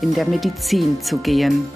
in der Medizin zu gehen.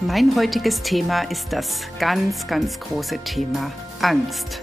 Mein heutiges Thema ist das ganz, ganz große Thema Angst.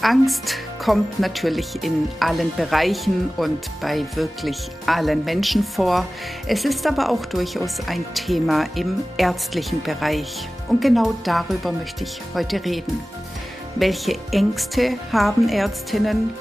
Angst kommt natürlich in allen Bereichen und bei wirklich allen Menschen vor. Es ist aber auch durchaus ein Thema im ärztlichen Bereich. Und genau darüber möchte ich heute reden. Welche Ängste haben Ärztinnen?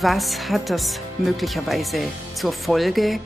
Was hat das möglicherweise zur Folge?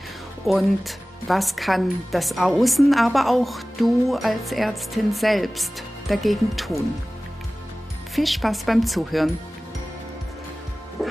Und was kann das Außen, aber auch du als Ärztin selbst dagegen tun? Viel Spaß beim Zuhören.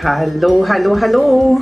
Hallo, hallo, hallo.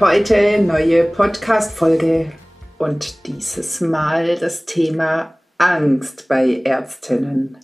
Heute neue Podcast-Folge und dieses Mal das Thema Angst bei Ärztinnen.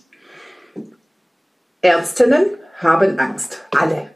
Ärztinnen haben Angst. Alle.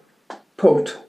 Punkt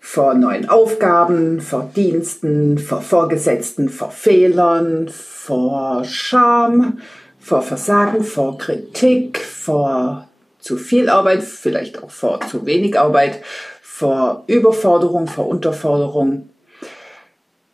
vor neuen Aufgaben, vor Diensten, vor Vorgesetzten, vor Fehlern, vor Scham, vor Versagen, vor Kritik, vor zu viel Arbeit, vielleicht auch vor zu wenig Arbeit, vor Überforderung, vor Unterforderung.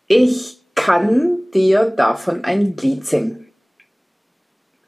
Ich kann dir davon ein Lied singen.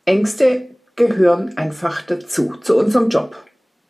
Ängste gehören einfach dazu, zu unserem Job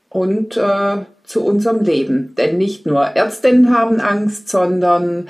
und äh, zu unserem Leben. Denn nicht nur Ärztinnen haben Angst, sondern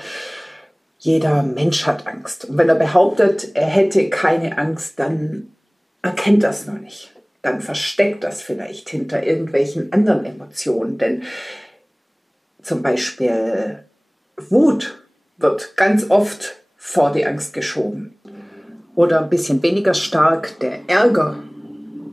jeder Mensch hat Angst. Und wenn er behauptet, er hätte keine Angst, dann erkennt das noch nicht. Dann versteckt das vielleicht hinter irgendwelchen anderen Emotionen. Denn zum Beispiel Wut wird ganz oft vor die Angst geschoben. Oder ein bisschen weniger stark der Ärger.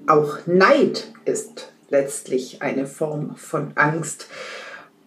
Auch Neid ist letztlich eine Form von Angst.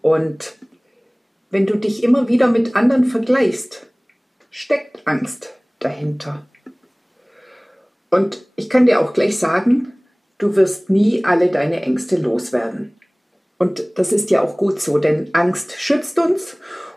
Und wenn du dich immer wieder mit anderen vergleichst, steckt Angst dahinter. Und ich kann dir auch gleich sagen, du wirst nie alle deine Ängste loswerden. Und das ist ja auch gut so, denn Angst schützt uns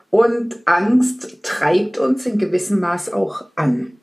und Angst treibt uns in gewissem Maß auch an.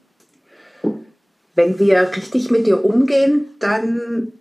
Wenn wir richtig mit dir umgehen, dann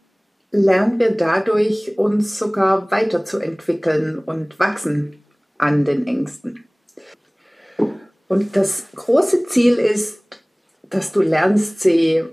lernen wir dadurch, uns sogar weiterzuentwickeln und wachsen an den Ängsten. Und das große Ziel ist, dass du lernst, sie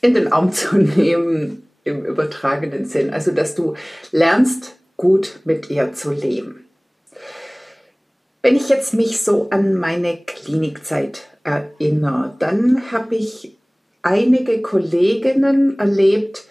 in den Arm zu nehmen, im übertragenen Sinn. Also, dass du lernst, gut mit ihr zu leben. Wenn ich jetzt mich so an meine Klinikzeit erinnere, dann habe ich einige Kolleginnen erlebt,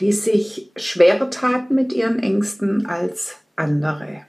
die sich schwerer taten mit ihren Ängsten als andere.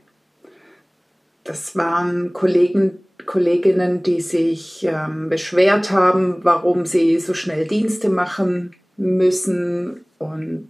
Das waren Kollegen, Kolleginnen, die sich ähm, beschwert haben, warum sie so schnell Dienste machen müssen und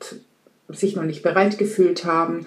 sich noch nicht bereit gefühlt haben.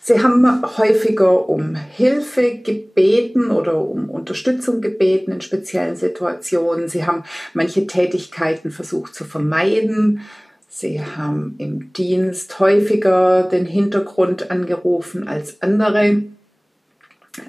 Sie haben häufiger um Hilfe gebeten oder um Unterstützung gebeten in speziellen Situationen. Sie haben manche Tätigkeiten versucht zu vermeiden, Sie haben im Dienst häufiger den Hintergrund angerufen als andere.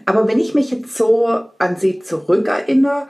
Aber wenn ich mich jetzt so an sie zurückerinnere,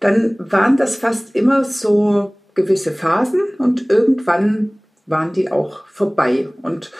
dann waren das fast immer so gewisse Phasen und irgendwann waren die auch vorbei. Und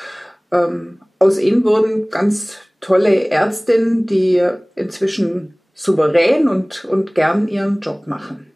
ähm, aus ihnen wurden ganz tolle Ärztinnen, die inzwischen souverän und, und gern ihren Job machen.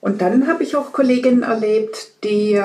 Und dann habe ich auch Kolleginnen erlebt, die,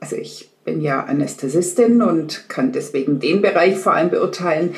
also ich bin ja Anästhesistin und kann deswegen den Bereich vor allem beurteilen.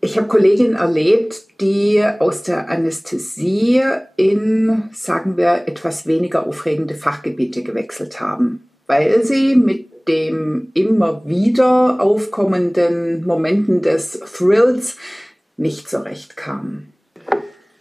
Ich habe Kolleginnen erlebt, die aus der Anästhesie in, sagen wir, etwas weniger aufregende Fachgebiete gewechselt haben, weil sie mit dem immer wieder aufkommenden Momenten des Thrills nicht zurechtkamen.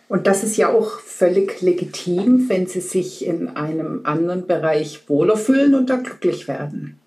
Und das ist ja auch völlig legitim, wenn sie sich in einem anderen Bereich wohler fühlen und da glücklich werden.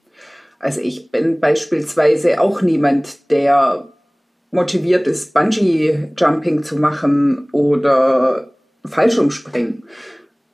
Also ich bin beispielsweise auch niemand, der motiviert ist, Bungee-Jumping zu machen oder Fallschirmspringen.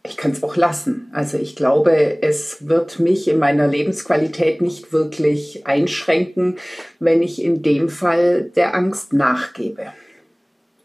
Ich kann es auch lassen. Also ich glaube, es wird mich in meiner Lebensqualität nicht wirklich einschränken, wenn ich in dem Fall der Angst nachgebe.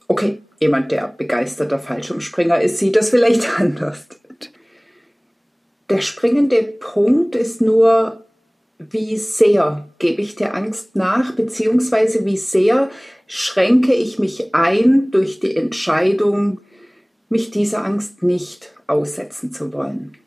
Okay, jemand, der begeisterter Fallschirmspringer ist, sieht das vielleicht anders. Der springende Punkt ist nur, wie sehr gebe ich der Angst nach, beziehungsweise wie sehr schränke ich mich ein durch die Entscheidung, mich dieser Angst nicht aussetzen zu wollen.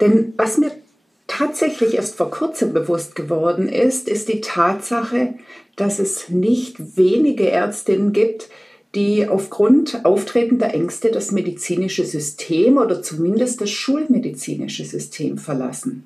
Denn was mir tatsächlich erst vor kurzem bewusst geworden ist, ist die Tatsache, dass es nicht wenige Ärztinnen gibt, die aufgrund auftretender Ängste das medizinische System oder zumindest das schulmedizinische System verlassen.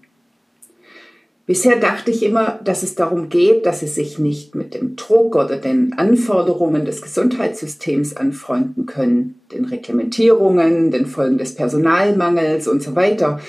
Bisher dachte ich immer, dass es darum geht, dass sie sich nicht mit dem Druck oder den Anforderungen des Gesundheitssystems anfreunden können, den Reglementierungen, den Folgen des Personalmangels und so weiter,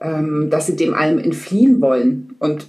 ähm, dass sie dem allem entfliehen wollen. Und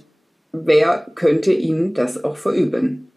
wer könnte ihnen das auch verüben?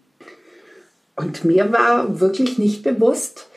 Und mir war wirklich nicht bewusst,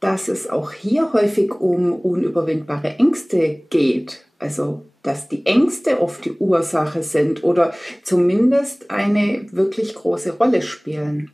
dass es auch hier häufig um unüberwindbare Ängste geht. Also dass die Ängste oft die Ursache sind oder zumindest eine wirklich große Rolle spielen.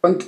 Und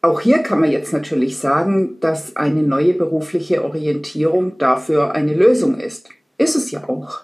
auch hier kann man jetzt natürlich sagen, dass eine neue berufliche Orientierung dafür eine Lösung ist. Ist es ja auch.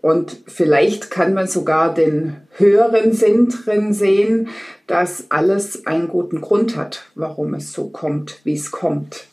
Und vielleicht kann man sogar den höheren Sinn drin sehen, dass alles einen guten Grund hat, warum es so kommt, wie es kommt.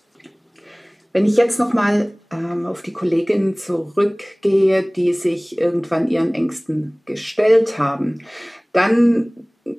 Wenn ich jetzt nochmal ähm, auf die Kolleginnen zurückgehe, die sich irgendwann ihren Ängsten gestellt haben, dann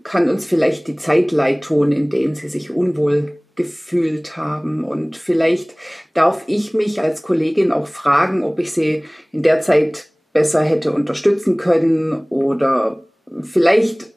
kann uns vielleicht die Zeit leid tun, in denen sie sich unwohl gefühlt haben. Und vielleicht darf ich mich als Kollegin auch fragen, ob ich sie in der Zeit besser hätte unterstützen können oder vielleicht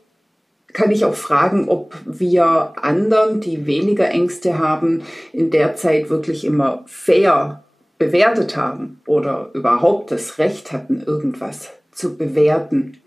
kann ich auch fragen, ob wir anderen, die weniger Ängste haben, in der Zeit wirklich immer fair bewertet haben oder überhaupt das Recht hatten, irgendwas zu bewerten.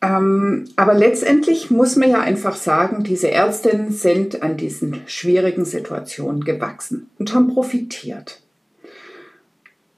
Ähm, aber letztendlich muss man ja einfach sagen, diese Ärztinnen sind an diesen schwierigen Situationen gewachsen und haben profitiert.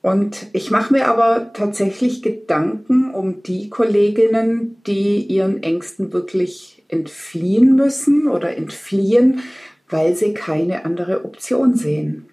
Und ich mache mir aber tatsächlich Gedanken um die Kolleginnen, die ihren Ängsten wirklich entfliehen müssen oder entfliehen, weil sie keine andere Option sehen.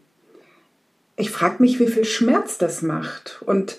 Ich frage mich, wie viel Schmerz das macht und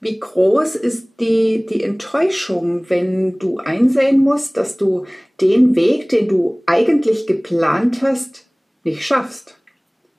wie groß ist die, die Enttäuschung, wenn du einsehen musst, dass du den Weg, den du eigentlich geplant hast, nicht schaffst.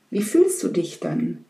Wie fühlst du dich dann?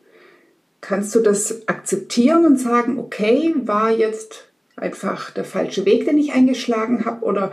Kannst du das akzeptieren und sagen, okay, war jetzt einfach der falsche Weg, den ich eingeschlagen habe, oder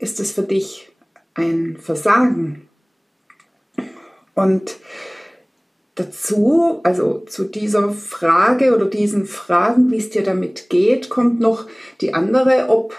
ist es für dich ein Versagen? Und dazu, also zu dieser Frage oder diesen Fragen, wie es dir damit geht, kommt noch die andere, ob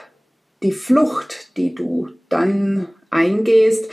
die Flucht, die du dann eingehst,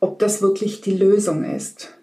ob das wirklich die Lösung ist.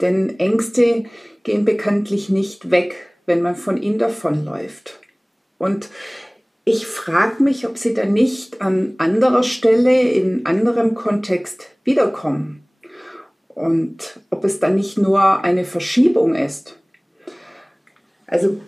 Denn Ängste gehen bekanntlich nicht weg, wenn man von ihnen davonläuft. Und ich frage mich, ob sie dann nicht an anderer Stelle, in anderem Kontext wiederkommen. Und ob es dann nicht nur eine Verschiebung ist. Also,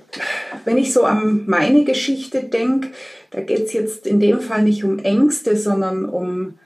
wenn ich so an meine Geschichte denke, da geht es jetzt in dem Fall nicht um Ängste, sondern um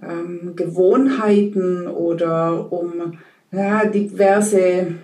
ähm, Gewohnheiten oder um ja, diverse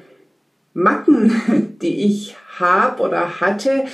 Macken, die ich habe oder hatte,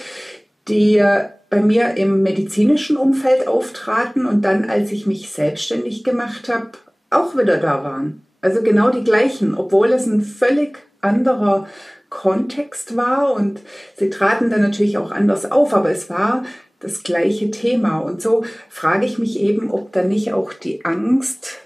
die bei mir im medizinischen Umfeld auftraten und dann, als ich mich selbstständig gemacht habe, auch wieder da waren. Also genau die gleichen, obwohl es ein völlig anderer Kontext war und sie traten dann natürlich auch anders auf, aber es war das gleiche Thema. Und so frage ich mich eben, ob da nicht auch die Angst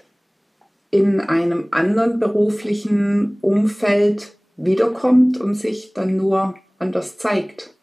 in einem anderen beruflichen Umfeld wiederkommt und sich dann nur anders zeigt.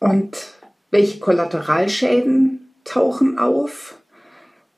Und welche Kollateralschäden tauchen auf?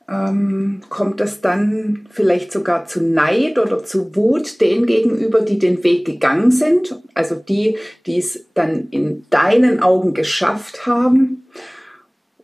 Ähm, kommt es dann vielleicht sogar zu Neid oder zu Wut denen gegenüber, die den Weg gegangen sind, also die, die es dann in deinen Augen geschafft haben?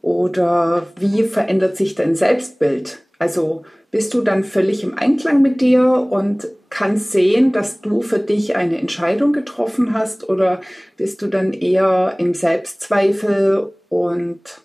Oder wie verändert sich dein Selbstbild? Also bist du dann völlig im Einklang mit dir und kannst sehen, dass du für dich eine Entscheidung getroffen hast oder bist du dann eher im Selbstzweifel und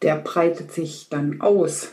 der breitet sich dann aus?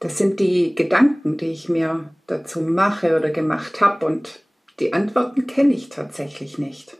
Das sind die Gedanken, die ich mir dazu mache oder gemacht habe und die Antworten kenne ich tatsächlich nicht.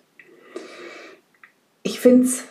Ich finde es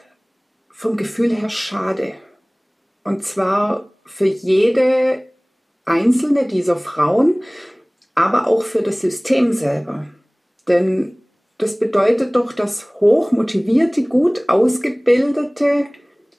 vom Gefühl her schade. Und zwar für jede einzelne dieser Frauen, aber auch für das System selber. Denn das bedeutet doch, dass hochmotivierte, gut ausgebildete,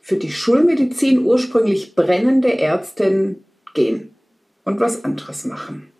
für die Schulmedizin ursprünglich brennende Ärztinnen gehen und was anderes machen.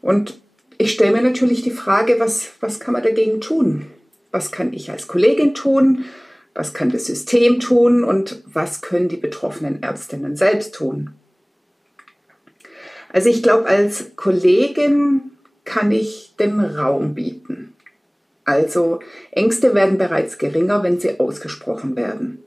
Und ich stelle mir natürlich die Frage, was, was kann man dagegen tun? Was kann ich als Kollegin tun? Was kann das System tun? Und was können die betroffenen Ärztinnen selbst tun? Also ich glaube, als Kollegin kann ich den Raum bieten. Also Ängste werden bereits geringer, wenn sie ausgesprochen werden.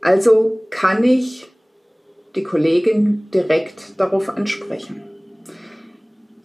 Also kann ich die Kollegin direkt darauf ansprechen.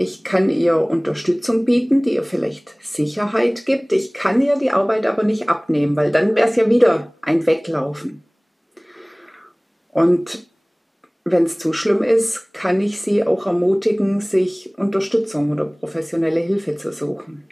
Ich kann ihr Unterstützung bieten, die ihr vielleicht Sicherheit gibt. Ich kann ihr die Arbeit aber nicht abnehmen, weil dann wäre es ja wieder ein Weglaufen. Und wenn es zu schlimm ist, kann ich sie auch ermutigen, sich Unterstützung oder professionelle Hilfe zu suchen.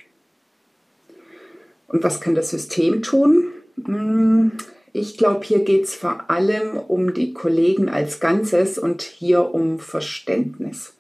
Und was kann das System tun? Hm, ich glaube, hier geht es vor allem um die Kollegen als Ganzes und hier um Verständnis.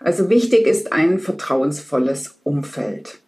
Also wichtig ist ein vertrauensvolles Umfeld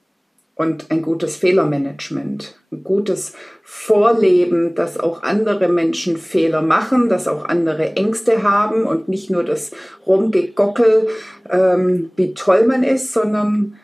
und ein gutes Fehlermanagement, ein gutes Vorleben, dass auch andere Menschen Fehler machen, dass auch andere Ängste haben und nicht nur das Rumgegockel, ähm, wie toll man ist, sondern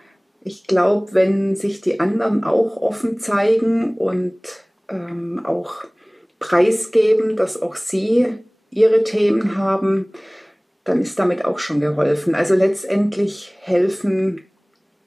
ich glaube, wenn sich die anderen auch offen zeigen und ähm, auch preisgeben, dass auch sie ihre Themen haben, dann ist damit auch schon geholfen. Also letztendlich helfen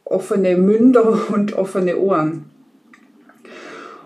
offene Münder und offene Ohren.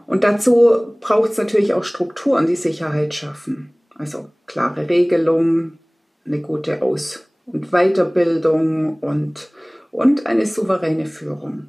Und dazu braucht es natürlich auch Strukturen, die Sicherheit schaffen. Also klare Regelungen, eine gute Aus- und Weiterbildung und, und eine souveräne Führung.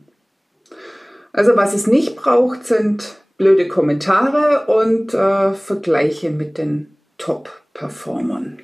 Also was es nicht braucht, sind blöde Kommentare und äh, Vergleiche mit den Top-Performern.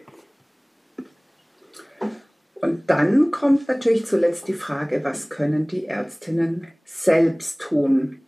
Und dann kommt natürlich zuletzt die Frage, was können die Ärztinnen selbst tun,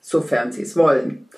sofern sie es wollen.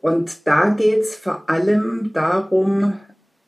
Und da geht es vor allem darum,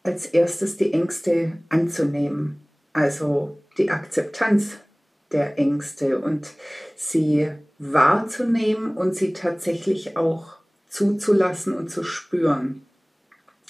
als erstes die Ängste anzunehmen, also die Akzeptanz der Ängste und sie wahrzunehmen und sie tatsächlich auch zuzulassen und zu spüren.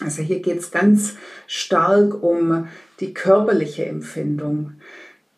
Also hier geht es ganz stark um die körperliche Empfindung.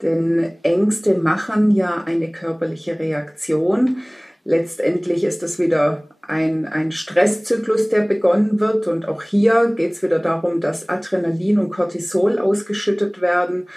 Denn Ängste machen ja eine körperliche Reaktion. Letztendlich ist das wieder ein, ein Stresszyklus, der begonnen wird. Und auch hier geht es wieder darum, dass Adrenalin und Cortisol ausgeschüttet werden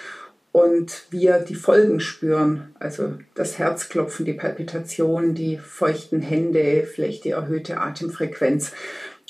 und wir die Folgen spüren. Also das Herzklopfen, die Palpitation, die feuchten Hände, vielleicht die erhöhte Atemfrequenz.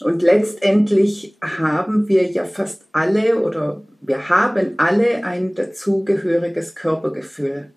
Und letztendlich haben wir ja fast alle oder wir haben alle ein dazugehöriges Körpergefühl.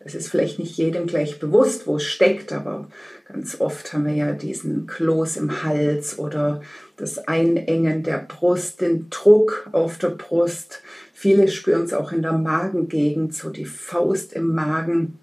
Es ist vielleicht nicht jedem gleich bewusst, wo es steckt, aber ganz oft haben wir ja diesen Kloß im Hals oder das Einengen der Brust, den Druck auf der Brust. Viele spüren es auch in der Magengegend, so die Faust im Magen,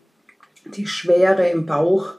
die Schwere im Bauch.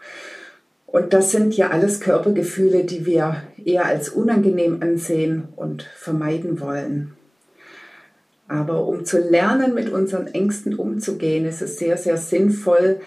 Und das sind ja alles Körpergefühle, die wir eher als unangenehm ansehen und vermeiden wollen. Aber um zu lernen, mit unseren Ängsten umzugehen, ist es sehr, sehr sinnvoll,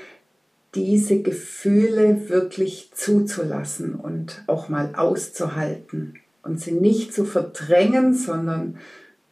diese Gefühle wirklich zuzulassen und auch mal auszuhalten und sie nicht zu verdrängen, sondern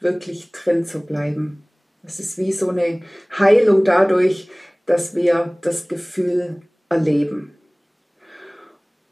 wirklich drin zu bleiben. Es ist wie so eine Heilung dadurch, dass wir das Gefühl erleben.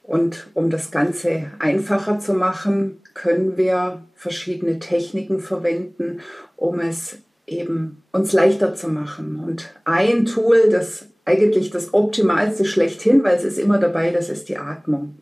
Und um das Ganze einfacher zu machen, können wir verschiedene Techniken verwenden, um es eben uns leichter zu machen. Und ein Tool, das eigentlich das Optimalste schlechthin, weil es ist immer dabei, das ist die Atmung.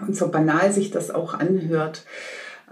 Und so banal sich das auch anhört,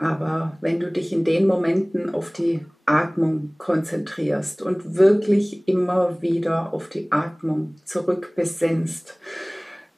Aber wenn du dich in den Momenten auf die Atmung konzentrierst und wirklich immer wieder auf die Atmung zurückbesinnst,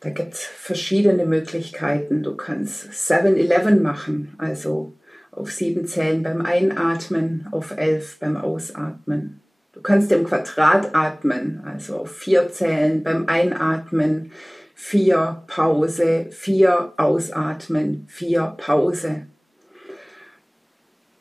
da gibt es verschiedene Möglichkeiten. Du kannst 7-Eleven machen, also auf sieben Zellen beim Einatmen, auf elf beim Ausatmen. Du kannst im Quadrat atmen, also auf vier Zellen beim Einatmen, vier Pause, vier Ausatmen, vier Pause.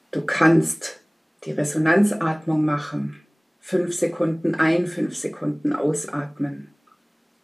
Du kannst die Resonanzatmung machen. Fünf Sekunden ein, fünf Sekunden ausatmen.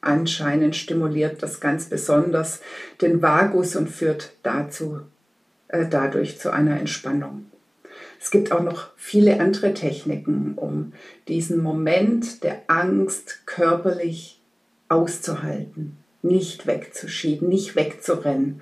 Anscheinend stimuliert das ganz besonders den Vagus und führt dazu, äh, dadurch zu einer Entspannung. Es gibt auch noch viele andere Techniken, um diesen Moment der Angst körperlich auszuhalten, nicht wegzuschieben, nicht wegzurennen,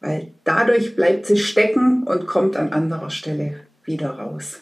weil dadurch bleibt sie stecken und kommt an anderer Stelle wieder raus.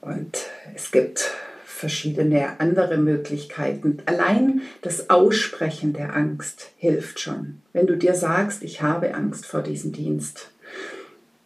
Und es gibt verschiedene andere Möglichkeiten. Allein das Aussprechen der Angst hilft schon. Wenn du dir sagst, ich habe Angst vor diesem Dienst,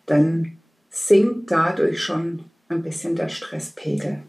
dann sinkt dadurch schon ein bisschen der Stresspegel.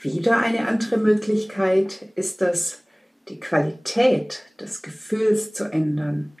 Wieder eine andere Möglichkeit ist das die Qualität des Gefühls zu ändern.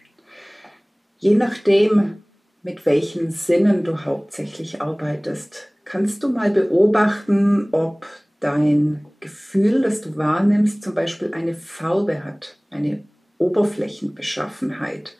Je nachdem, mit welchen Sinnen du hauptsächlich arbeitest, kannst du mal beobachten, ob dein Gefühl, das du wahrnimmst, zum Beispiel eine Farbe hat, eine Oberflächenbeschaffenheit.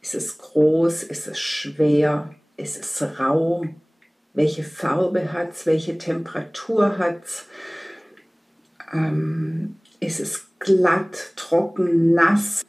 Ist es groß? Ist es schwer? Ist es rau? Welche Farbe hat es? Welche Temperatur hat es? Ähm, ist es glatt, trocken, nass.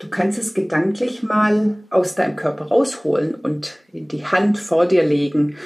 Du kannst es gedanklich mal aus deinem Körper rausholen und in die Hand vor dir legen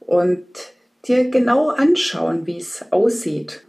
und dir genau anschauen, wie es aussieht.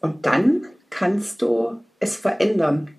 Und dann kannst du es verändern,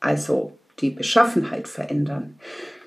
also die Beschaffenheit verändern.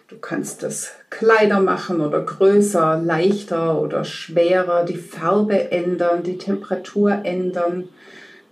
Du kannst es kleiner machen oder größer, leichter oder schwerer, die Farbe ändern, die Temperatur ändern.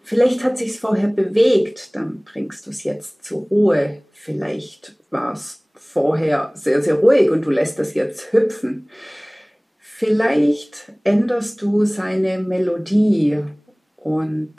Vielleicht hat sich vorher bewegt, dann bringst du es jetzt zur Ruhe. Vielleicht war es vorher sehr, sehr ruhig und du lässt es jetzt hüpfen. Vielleicht änderst du seine Melodie und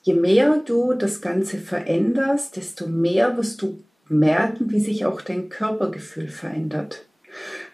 je mehr du das Ganze veränderst, desto mehr wirst du merken, wie sich auch dein Körpergefühl verändert.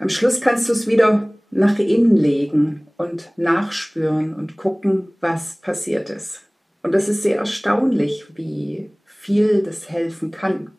Am Schluss kannst du es wieder nach innen legen und nachspüren und gucken, was passiert ist. Und das ist sehr erstaunlich, wie viel das helfen kann.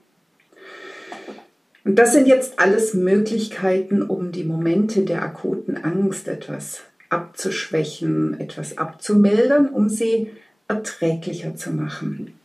Und das sind jetzt alles Möglichkeiten, um die Momente der akuten Angst etwas abzuschwächen, etwas abzumildern, um sie erträglicher zu machen.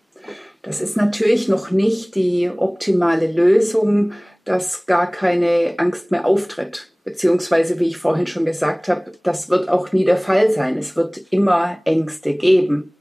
Das ist natürlich noch nicht die optimale Lösung, dass gar keine Angst mehr auftritt. Beziehungsweise, wie ich vorhin schon gesagt habe, das wird auch nie der Fall sein. Es wird immer Ängste geben.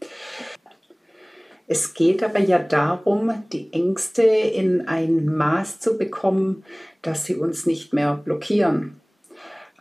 Es geht aber ja darum, die Ängste in ein Maß zu bekommen, dass sie uns nicht mehr blockieren.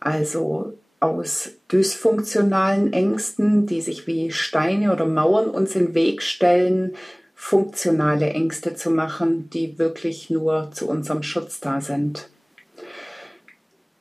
Also aus dysfunktionalen Ängsten, die sich wie Steine oder Mauern uns in den Weg stellen, funktionale Ängste zu machen, die wirklich nur zu unserem Schutz da sind.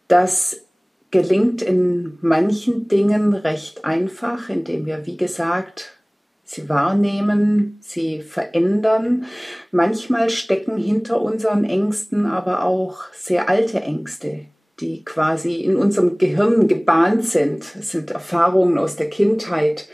Das gelingt in manchen Dingen recht einfach, indem wir, wie gesagt, sie wahrnehmen, sie verändern. Manchmal stecken hinter unseren Ängsten aber auch sehr alte Ängste, die quasi in unserem Gehirn gebahnt sind. Es sind Erfahrungen aus der Kindheit,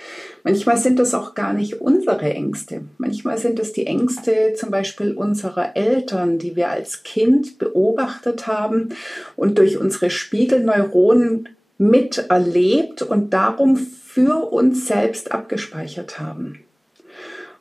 Manchmal sind das auch gar nicht unsere Ängste. Manchmal sind es die Ängste zum Beispiel unserer Eltern, die wir als Kind beobachtet haben und durch unsere Spiegelneuronen miterlebt und darum für uns selbst abgespeichert haben.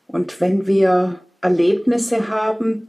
Und wenn wir Erlebnisse haben,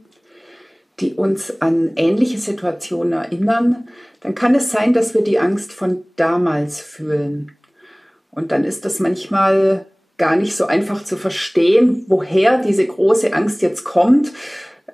die uns an ähnliche Situationen erinnern, dann kann es sein, dass wir die Angst von damals fühlen. Und dann ist das manchmal gar nicht so einfach zu verstehen, woher diese große Angst jetzt kommt,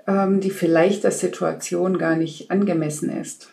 ähm, die vielleicht der Situation gar nicht angemessen ist.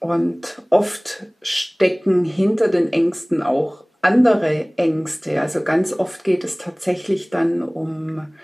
Und oft stecken hinter den Ängsten auch andere Ängste. Also ganz oft geht es tatsächlich dann um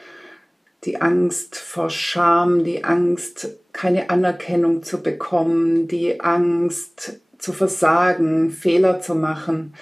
Die Angst vor Scham, die Angst, keine Anerkennung zu bekommen, die Angst zu versagen, Fehler zu machen.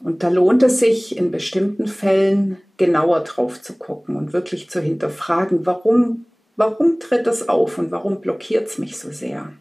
Und da lohnt es sich in bestimmten Fällen genauer drauf zu gucken und wirklich zu hinterfragen, warum, warum tritt das auf und warum blockiert es mich so sehr?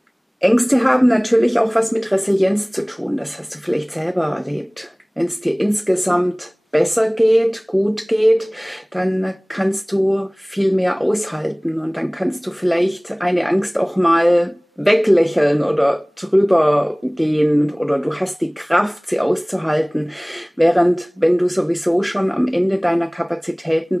Ängste haben natürlich auch was mit Resilienz zu tun. Das hast du vielleicht selber erlebt. Wenn es dir insgesamt besser geht, gut geht, dann kannst du viel mehr aushalten und dann kannst du vielleicht eine Angst auch mal weglächeln oder drüber gehen oder du hast die Kraft, sie auszuhalten. Während wenn du sowieso schon am Ende deiner Kapazitäten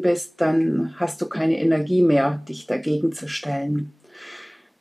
bist, dann hast du keine Energie mehr, dich dagegen zu stellen.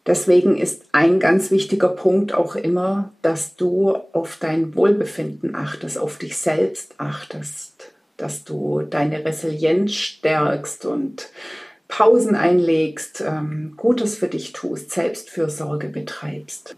Deswegen ist ein ganz wichtiger Punkt auch immer, dass du auf dein Wohlbefinden achtest, auf dich selbst achtest, dass du deine Resilienz stärkst und Pausen einlegst, ähm, Gutes für dich tust, Selbstfürsorge betreibst.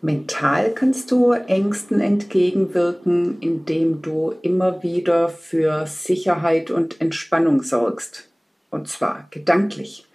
Mental kannst du Ängsten entgegenwirken, indem du immer wieder für Sicherheit und Entspannung sorgst. Und zwar gedanklich.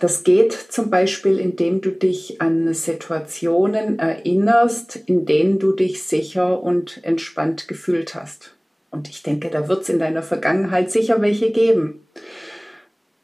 Das geht zum Beispiel, indem du dich an Situationen erinnerst, in denen du dich sicher und entspannt gefühlt hast. Und ich denke, da wird es in deiner Vergangenheit sicher welche geben.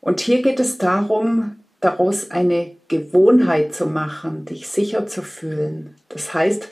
Und hier geht es darum, daraus eine Gewohnheit zu machen, dich sicher zu fühlen. Das heißt,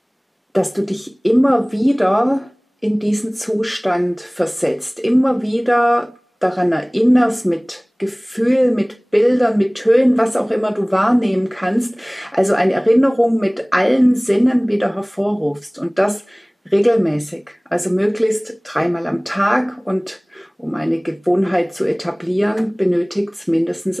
dass du dich immer wieder in diesen Zustand versetzt, immer wieder daran erinnerst mit Gefühl, mit Bildern, mit Tönen, was auch immer du wahrnehmen kannst. Also eine Erinnerung mit allen Sinnen wieder hervorrufst und das regelmäßig, also möglichst dreimal am Tag und um eine Gewohnheit zu etablieren, benötigt es mindestens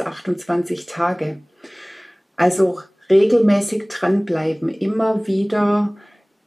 28 Tage. Also regelmäßig dranbleiben, immer wieder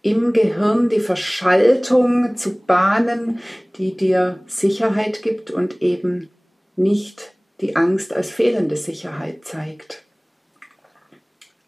im Gehirn die Verschaltung zu bahnen, die dir Sicherheit gibt und eben nicht die Angst als fehlende Sicherheit zeigt.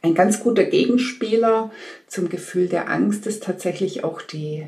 Ein ganz guter Gegenspieler zum Gefühl der Angst ist tatsächlich auch die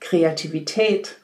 Kreativität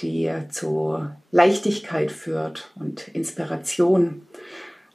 die zu Leichtigkeit führt und Inspiration.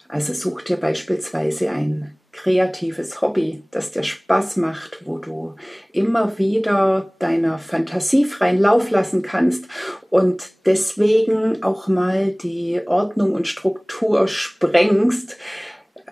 Also such dir beispielsweise ein kreatives Hobby, das dir Spaß macht, wo du immer wieder deiner Fantasie freien Lauf lassen kannst und deswegen auch mal die Ordnung und Struktur sprengst,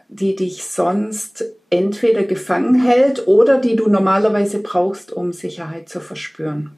die dich sonst entweder gefangen hält oder die du normalerweise brauchst, um Sicherheit zu verspüren.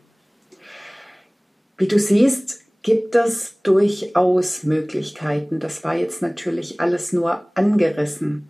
Wie du siehst, gibt es durchaus Möglichkeiten. Das war jetzt natürlich alles nur angerissen.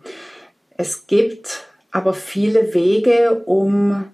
Es gibt aber viele Wege, um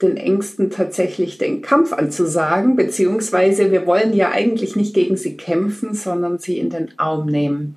den Ängsten tatsächlich den Kampf anzusagen, beziehungsweise wir wollen ja eigentlich nicht gegen sie kämpfen, sondern sie in den Arm nehmen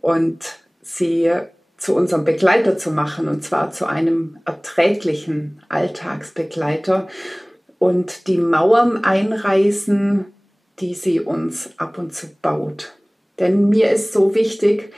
und sie zu unserem Begleiter zu machen, und zwar zu einem erträglichen Alltagsbegleiter und die Mauern einreißen, die sie uns ab und zu baut. Denn mir ist so wichtig,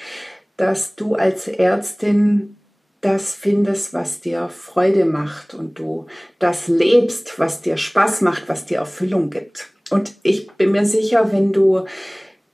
dass du als Ärztin das findest, was dir Freude macht und du das lebst, was dir Spaß macht, was dir Erfüllung gibt. Und ich bin mir sicher, wenn du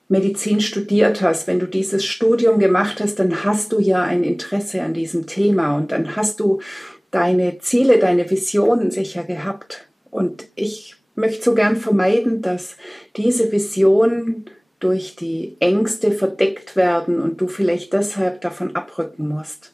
Medizin studiert hast, wenn du dieses Studium gemacht hast, dann hast du ja ein Interesse an diesem Thema und dann hast du deine Ziele, deine Visionen sicher gehabt. Und ich möchte so gern vermeiden, dass diese Visionen durch die Ängste verdeckt werden und du vielleicht deshalb davon abrücken musst.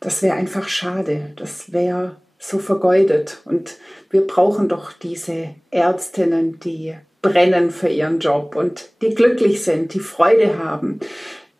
Das wäre einfach schade. Das wäre so vergeudet. Und wir brauchen doch diese Ärztinnen, die brennen für ihren Job und die glücklich sind, die Freude haben,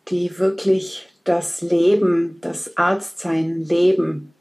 die wirklich das Leben, das Arztsein leben.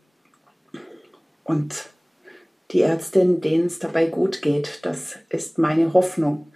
Und die Ärztin, denen es dabei gut geht. Das ist meine Hoffnung.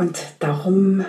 Und darum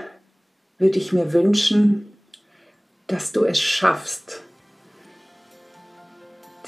würde ich mir wünschen, dass du es schaffst,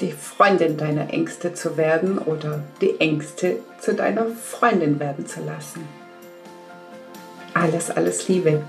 die Freundin deiner Ängste zu werden oder die Ängste zu deiner Freundin werden zu lassen. Alles, alles Liebe.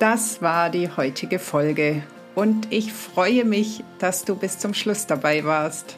Das war die heutige Folge und ich freue mich, dass du bis zum Schluss dabei warst.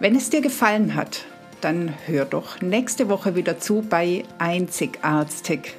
Wenn es dir gefallen hat, dann hör doch nächste Woche wieder zu bei Einzigartig.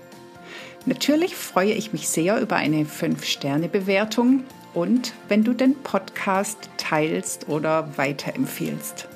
Natürlich freue ich mich sehr über eine 5-Sterne-Bewertung und wenn du den Podcast teilst oder weiterempfiehlst.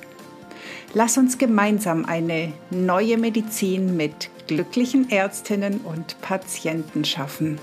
Lass uns gemeinsam eine neue Medizin mit glücklichen Ärztinnen und Patienten schaffen.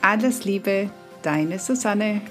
Alles Liebe, deine Susanne.